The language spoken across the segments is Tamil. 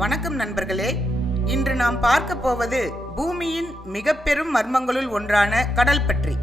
வணக்கம் நண்பர்களே. இன்று நாம் பார்க்க போவது பூமியின் மிக பெரும் மர்மங்களுள் ஒன்றான கடல் பற்றி.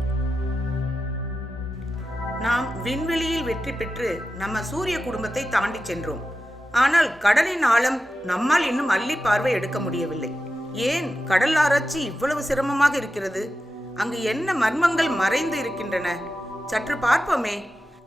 நாம் விண்வெளியில் வெற்றி பெற்று நம்ம சூரிய குடும்பத்தை தாண்டி சென்றோம். ஆனால் கடலின் ஆழம் நம்மால் இன்னும் அள்ளி பார்வை எடுக்க முடியவில்லை. ஏன் கடல் ஆராய்ச்சி இவ்வளவு சிரமமாக இருக்கிறது? அங்கு என்ன மர்மங்கள் மறைந்து இருக்கின்றன? சற்று பார்ப்போமே.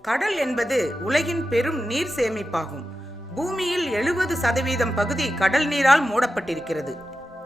கடல் என்பது உலகின் பெரும் நீர் சேமிப்பாகும். பூமியில் எழுபது சதவீதம் பகுதி கடல் நீரால் மூடப்பட்டிருக்கிறது.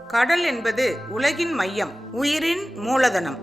கடல் என்பது உலகின் மையம் உயிரின் மூலதனம்.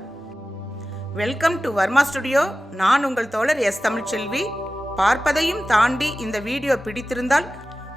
Welcome to Varma studio. நான் உங்கள் தோழர் எஸ் தமிழ்ச்செல்வி. பார்ப்பதையும் தாண்டி இந்த வீடியோ பிடித்திருந்தால்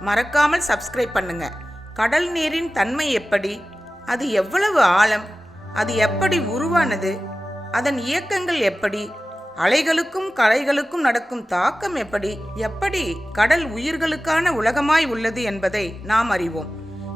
மறக்காமல் சப்ஸ்கிரைப் பண்ணுங்க. கடல் நீரின் தன்மை எப்படி? அது எவ்வளவு ஆழம்? அது எப்படி உருவானது? அதன் இயக்கங்கள் எப்படி? அலைகளுக்கும் கலைகளுக்கும் நடக்கும் தாக்கம் எப்படி? எப்படி கடல் உயிர்களுக்கான உலகமாய் உள்ளது என்பதை நாம் அறிவோம்.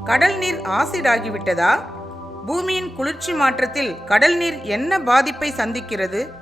கடல் நீர் ஆசிட் ஆகிவிட்டதா பூமியின் குளிர்ச்சி மாற்றத்தில் கடல் நீர் என்ன பாதிப்பை சந்திக்கிறது?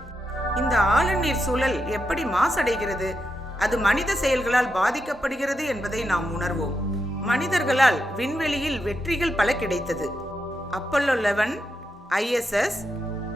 இந்த ஆழநீர் சூழல் எப்படி மாசடைகிறது? அது மனித செயல்களால் பாதிக்கப்படுகிறது என்பதை நாம் உணர்வோம். மனிதர்களால் விண்வெளியில் வெற்றிகள் பல கிடைத்தது. Apollo eleven ISS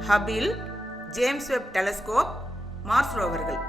Hubble James Webb telescope Mars ரோவர்கள்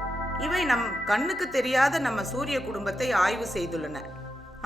இவை நம் கண்ணுக்கு தெரியாத நம்ம சூரிய குடும்பத்தை ஆய்வு செய்துள்ளன.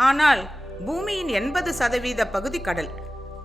ஆனால் பூமியின் எண்பது சதவீத பகுதி கடல்.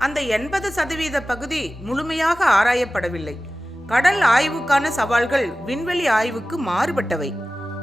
அந்த எண்பது சதவீத பகுதி முழுமையாக ஆராயப்படவில்லை. கடல் ஆய்வுக்கான சவால்கள் விண்வெளி ஆய்வுக்கு மாறுபட்டவை.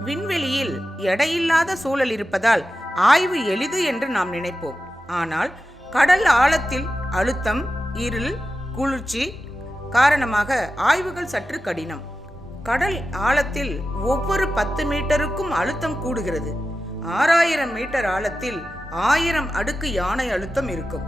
விண்வெளியில் எடையில்லாத சூழல் இருப்பதால் ஆய்வு எளிது என்று நாம் நினைப்போம். ஆனால் கடல் ஆழத்தில் அழுத்தம் இருள் குளிர்ச்சி காரணமாக ஆய்வுகள் சற்று கடினம். கடல் ஆழத்தில் ஒவ்வொரு பத்து மீட்டருக்கும் அழுத்தம் கூடுகிறது. ஆறாயிரம் மீட்டர் ஆழத்தில் ஆயிரம் அடுக்கு யானை அழுத்தம் இருக்கும்.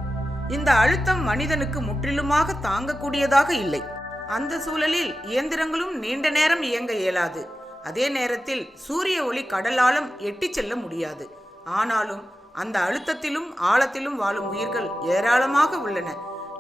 இந்த அழுத்தம் மனிதனுக்கு முற்றிலுமாக தாங்கக்கூடியதாக இல்லை. அந்த சூழலில் இயந்திரங்களும் நீண்ட நேரம் இயங்க இயலாது. அதே நேரத்தில் சூரிய ஒளி கடல் ஆழம் எட்டிச் செல்ல முடியாது. ஆனாலும் அந்த அழுத்தத்திலும் ஆழத்திலும் வாழும் உயிர்கள் ஏராளமாக உள்ளன.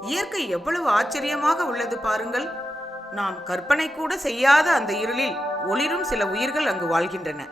இயற்கை எவ்வளவு ஆச்சரியமாக உள்ளது பாருங்கள். நாம் கற்பனை கூட செய்யாத அந்த இருளில் ஒளிரும் சில உயிர்கள் அங்கு வாழ்கின்றன.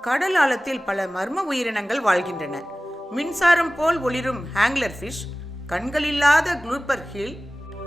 கடல் ஆழத்தில் பல மர்ம உயிரினங்கள் வாழ்கின்றன. மின்சாரம் போல் ஒளிரும் ஹேங்லர் ஃபிஷ் கண்களில்லாத குளூப்பர் ஹில்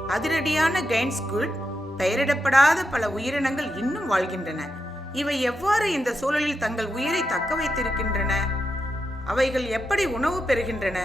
அதிரடியான கெயின்ஸ்குட் பெயரிடப்படாத பல உயிரினங்கள் இன்னும் வாழ்கின்றன. இவை எவ்வாறு இந்த சூழலில் தங்கள் உயிரை தக்க வைத்திருக்கின்றன? அவைகள் எப்படி உணவு பெறுகின்றன?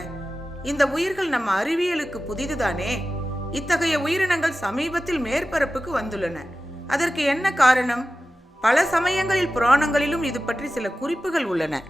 இந்த உயிர்கள் நம்ம அறிவியலுக்கு புதிதுதானே? இத்தகைய உயிரினங்கள் சமீபத்தில் மேற்பரப்புக்கு வந்துள்ளன. அதற்கு என்ன காரணம்? பல சமயங்களில் புராணங்களிலும் இது பற்றி சில குறிப்புகள் உள்ளன.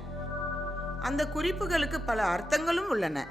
அந்த குறிப்புகளுக்கு பல அர்த்தங்களும் உள்ளன.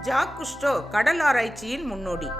ஜாக் குஸ்டோ கடல் ஆராய்ச்சியின் முன்னோடி.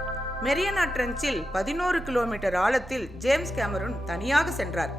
மெரியனா ட்ரென்ச்சில் பதினோரு கிலோமீட்டர் ஆழத்தில் ஜேம்ஸ் கேமரூன் தனியாக சென்றார்.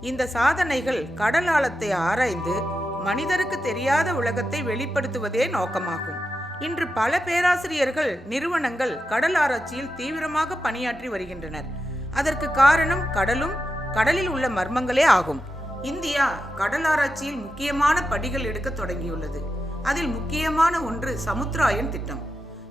இந்த சாதனைகள் கடல் ஆழத்தை ஆராய்ந்து மனிதருக்கு தெரியாத உலகத்தை வெளிப்படுத்துவதே நோக்கமாகும். இன்று பல பேராசிரியர்கள் நிறுவனங்கள் கடல் ஆராய்ச்சியில் தீவிரமாக பணியாற்றி வருகின்றனர். அதற்கு காரணம் கடலும் கடலில் உள்ள மர்மங்களே ஆகும். இந்தியா கடல் ஆராய்ச்சியில் முக்கியமான படிகள் எடுக்க தொடங்கியுள்ளது. அதில் முக்கியமான ஒன்று சமுத்திராயன் திட்டம்.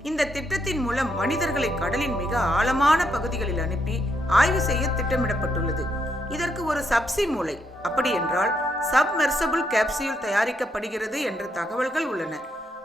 இந்த திட்டத்தின் மூலம் மனிதர்களை கடலின் மிக ஆழமான பகுதிகளில் அனுப்பி ஆய்வு செய்ய திட்டமிடப்பட்டுள்ளது. இதற்கு ஒரு சப்சி மூளை. அப்படி என்றால் சப்மெர்சபிள் கேப்சியூல் தயாரிக்கப்படுகிறது என்ற தகவல்கள் உள்ளன.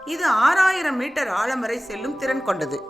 இது ஆறாயிரம் மீட்டர் ஆழம் வரை செல்லும் திறன் கொண்டது.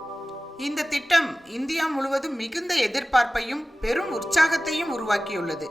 இந்த திட்டம் இந்தியா முழுவதும் மிகுந்த எதிர்பார்ப்பையும் பெரும் உற்சாகத்தையும் உருவாக்கியுள்ளது.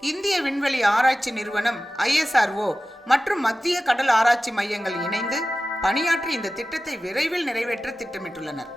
இந்திய விண்வெளி ஆராய்ச்சி நிறுவனம் ஐஎஸ்ஆர்ஓ மற்றும் மத்திய கடல் ஆராய்ச்சி மையங்கள் இணைந்து பணியாற்றி இந்த திட்டத்தை விரைவில் நிறைவேற்ற திட்டமிட்டுள்ளனர்.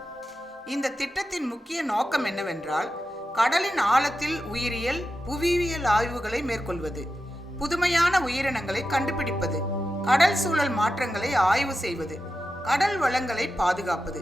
இந்த திட்டத்தின் முக்கிய நோக்கம் என்னவென்றால் கடலின் ஆழத்தில் உயிரியல் புவியியல் ஆய்வுகளை மேற்கொள்வது புதுமையான உயிரினங்களை கண்டுபிடிப்பது கடல் சூழல் மாற்றங்களை ஆய்வு செய்வது கடல் வளங்களை பாதுகாப்பது.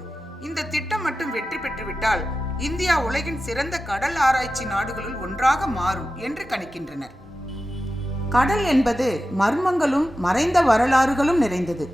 இந்த திட்டம் மட்டும் வெற்றி பெற்றுவிட்டால் இந்தியா உலகின் சிறந்த கடல் ஆராய்ச்சி நாடுகளுள் ஒன்றாக மாறும் என்று கணிக்கின்றனர். கடல் என்பது மர்மங்களும் மறைந்த வரலாறுகளும் நிறைந்தது.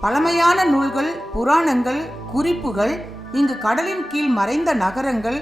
பழமையான நூல்கள் புராணங்கள் குறிப்புகள் இங்கு கடலின் கீழ் மறைந்த நகரங்கள்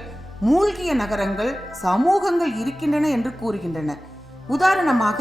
மூழ்கிய நகரங்கள் சமூகங்கள் இருக்கின்றன என்று கூறுகின்றன. உதாரணமாக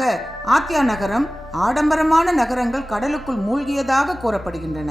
ஆத்யா நகரம் ஆடம்பரமான நகரங்கள் கடலுக்குள் மூழ்கியதாக கூறப்படுகின்றன.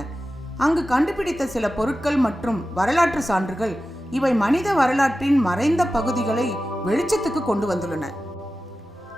அங்கு கண்டுபிடித்த சில பொருட்கள் மற்றும் வரலாற்று சான்றுகள் இவை மனித வரலாற்றின் மறைந்த பகுதிகளை வெளிச்சத்துக்கு கொண்டு வந்துள்ளன.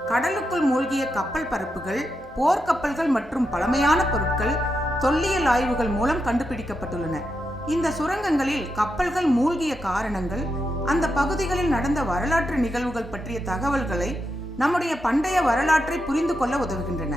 கடலுக்குள் மூழ்கிய கப்பல் பரப்புகள் போர்க்கப்பல்கள் மற்றும் பழமையான பொருட்கள் தொல்லியல் ஆய்வுகள் மூலம் கண்டுபிடிக்கப்பட்டுள்ளன. இந்த சுரங்கங்களில் கப்பல்கள் மூழ்கிய காரணங்கள் அந்த பகுதிகளில் நடந்த வரலாற்று நிகழ்வுகள் பற்றிய தகவல்களை நம்முடைய பண்டைய வரலாற்றை புரிந்து கொள்ள உதவுகின்றன.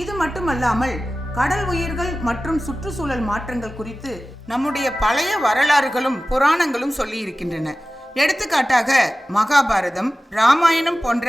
இது மட்டுமல்லாமல் கடல் உயிர்கள் மற்றும் சுற்றுச்சூழல் மாற்றங்கள் குறித்து நம்முடைய பழைய வரலாறுகளும் புராணங்களும் சொல்லி இருக்கின்றன எடுத்துக்காட்டாக மகாபாரதம் ராமாயணம் போன்ற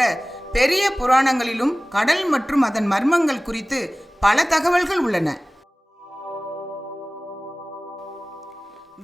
பெரிய புராணங்களிலும் கடல் மற்றும் அதன் மர்மங்கள் குறித்து பல தகவல்கள் உள்ளன.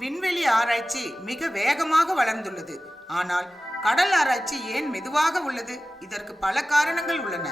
விண்வெளி ஆராய்ச்சி மிக வேகமாக வளர்ந்துள்ளது. ஆனால் கடல் ஆராய்ச்சி ஏன் மெதுவாக உள்ளது? இதற்கு பல காரணங்கள் உள்ளன.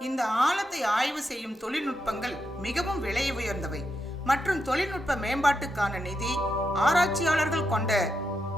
இந்த ஆழத்தை ஆய்வு செய்யும் தொழில்நுட்பங்கள் மிகவும் விலை உயர்ந்தவை. மற்றும் தொழில்நுட்ப மேம்பாட்டுக்கான நிதி ஆராய்ச்சியாளர்கள் கொண்ட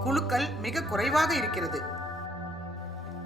குழுக்கள் மிக குறைவாக இருக்கிறது.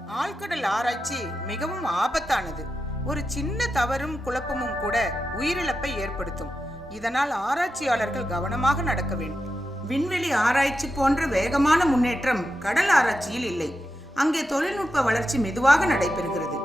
ஆழ்கடல் ஆராய்ச்சி மிகவும் ஆபத்தானது. ஒரு சின்ன தவறும் குழப்பமும் கூட உயிரிழப்பை ஏற்படுத்தும். இதனால் ஆராய்ச்சியாளர்கள் கவனமாக நடக்க வேண்டும். விண்வெளி ஆராய்ச்சி போன்ற வேகமான முன்னேற்றம் கடல் ஆராய்ச்சியில் இல்லை. அங்கே தொழில்நுட்ப வளர்ச்சி மெதுவாக நடைபெறுகிறது.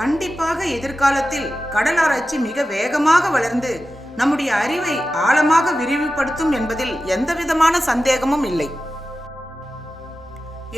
கண்டிப்பாக எதிர்காலத்தில் கடல் ஆராய்ச்சி மிக வேகமாக வளர்ந்து நம்முடைய அறிவை ஆழமாக விரிவுபடுத்தும் என்பதில் எந்தவிதமான சந்தேகமும் இல்லை.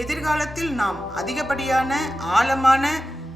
எதிர்காலத்தில் நாம் அதிகப்படியான ஆழமான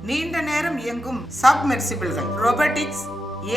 நீண்ட நேரம் இயங்கும் சப்மெர்சிபிள்கள் ரோபோட்டிக்ஸ்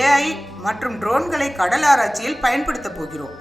ஏஐ மற்றும் ட்ரோன்களை கடல் ஆராய்ச்சியில் பயன்படுத்தப் போகிறோம்.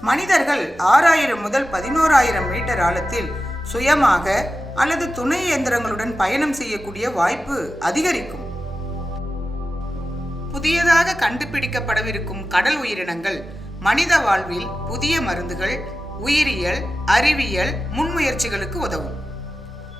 மனிதர்கள் ஆறாயிரம் முதல் பதினோராயிரம் மீட்டர் ஆழத்தில் சுயமாக அல்லது துணை இயந்திரங்களுடன் பயணம் செய்யக்கூடிய வாய்ப்பு அதிகரிக்கும். புதியதாக கண்டுபிடிக்கப்படவிருக்கும் கடல் உயிரினங்கள் மனித வாழ்வில் புதிய மருந்துகள் உயிரியல் அறிவியல் முன்முயற்சிகளுக்கு உதவும்.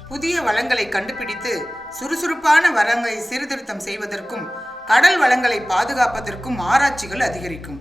புதிய வளங்களை கண்டுபிடித்து சுறுசுறுப்பான வளங்களை சீர்திருத்தம் செய்வதற்கும் கடல் வளங்களை பாதுகாப்பதற்கும் ஆராய்ச்சிகள் அதிகரிக்கும்.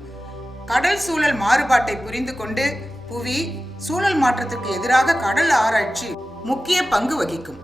கடல் சூழல் மாறுபாட்டை புரிந்து கொண்டு புவி சூழல் மாற்றத்திற்கு எதிராக கடல் ஆராய்ச்சி முக்கிய பங்கு வகிக்கும்.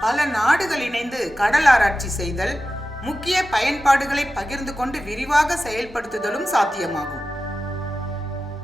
பல நாடுகள் இணைந்து கடல் ஆராய்ச்சி செய்தல் முக்கிய பயன்பாடுகளை பகிர்ந்து கொண்டு விரிவாக செயல்படுத்துதலும் சாத்தியமாகும்.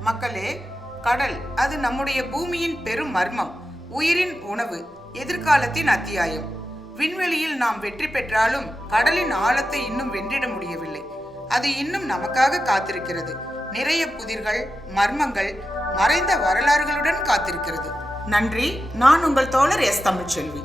மக்களே கடல் அது நம்முடைய பூமியின் பெரும் மர்மம் உயிரின் உணவு எதிர்காலத்தின் அத்தியாயம். விண்வெளியில் நாம் வெற்றி பெற்றாலும் கடலின் ஆழத்தை இன்னும் வென்றிட முடியவில்லை. அது இன்னும் நமக்காக காத்திருக்கிறது. நிறைய புதிர்கள் மர்மங்கள் மறைந்த வரலாறுகளுடன் காத்திருக்கிறது. நன்றி. நான் உங்கள் தோழர் எஸ். தமிழ்ச்செல்வி